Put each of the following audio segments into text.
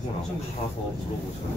그건 좀 가서 물어보세요.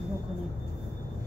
무조건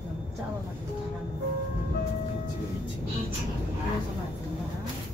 너무 짜워가지고 잘하는 거. 지금 2층. 그래서 맞습니다.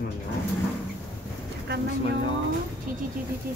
잠시만요. 잠깐만요. 뒤뒤뒤뒤뒤.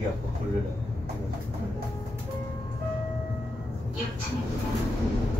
이게 아까 걸려라. 공인중개사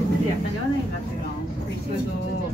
애들이 약간 연예인 같아요. 그래도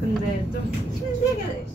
근데 좀 힘들게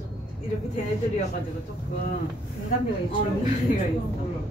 이렇게 된 애들이어가지고 조금 공감대가 있죠. 어, 문제가 있어.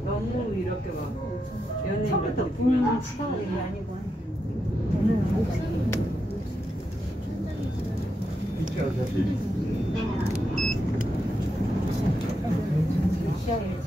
너무 이렇게 막 연예인 같은 느낌. 음, 스타일이 아니고. 저는 목소리. 시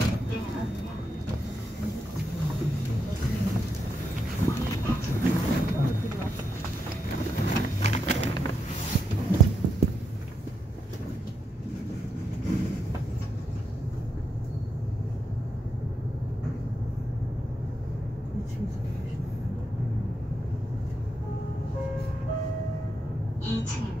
18.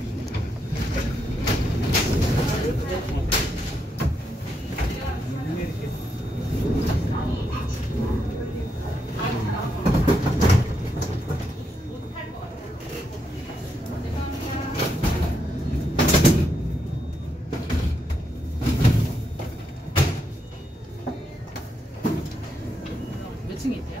5층에 돼요?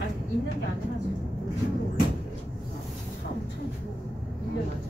아니, 있는 게 아니라 지금 5층으로 올라가요.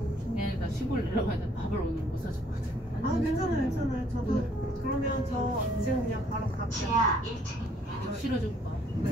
5층 1년 일단 시골 내려가야 돼. 밥을 오늘 못 사줬거든. 아, 괜찮아요, 괜찮아요. 저도 그러면 저 지금 그냥 바로 갈게요. 지하 1층입니다. 실어줄 거야. 네.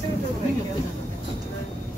실어줄 거예요. 네.